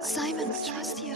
Simon, trust you.